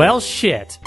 Well, shit.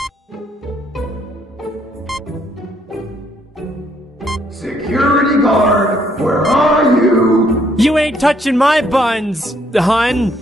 Security guard, where are you? You ain't touching my buns, hun.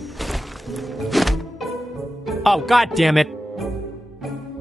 Oh, god damn it.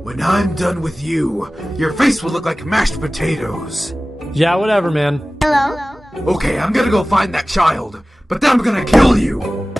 When I'm done with you, your face will look like mashed potatoes. Yeah, whatever, man. Hello? Okay, I'm gonna go find that child, but then I'm gonna kill you.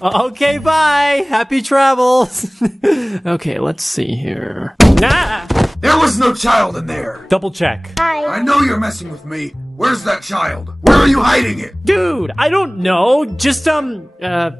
Uh, okay, bye. Happy travels. okay, let's see here. Nah! There was no child in there. Double check. Hi. I know you're messing with me. Where's that child? Where are you hiding it? Dude, I don't know. Just, um, uh,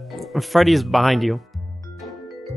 Freddy's behind you.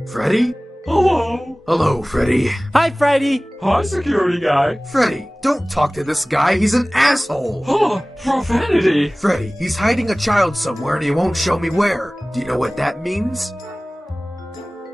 Freddy? Hello. Hello, Freddy. Hi, Freddy. Hi, security guy. Freddy, don't talk to this guy. He's an asshole. Huh, profanity. Freddy, he's hiding a child somewhere and he won't show me where. Do you know what that means?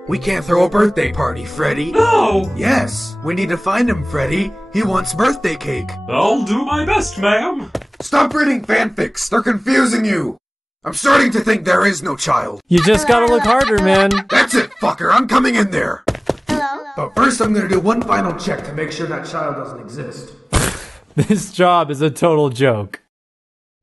We can't throw a birthday party, Freddy. No. Yes, we need to find him, Freddy. He wants birthday cake. I'll do my best, ma'am. Stop reading fanfics. They're confusing you. I'm starting to think there is no child. You just gotta look harder, man. That's it, fucker. I'm coming in there. Hello? But first, I'm gonna do one final check to make sure that child doesn't exist. This job is a total joke.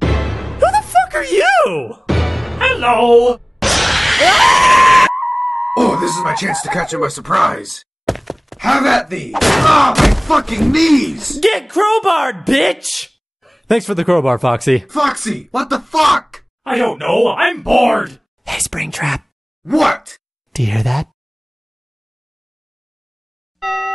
Who the fuck are you? Hello. Oh, this is my chance to catch him by surprise. Have at thee! Ah, my fucking knees! Get crowbarred, bitch! Thanks for the crowbar, Foxy. Foxy, what the fuck? I don't know. I'm bored. Hey, Springtrap. What? Do you hear that?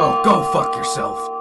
Oh, go fuck yourself.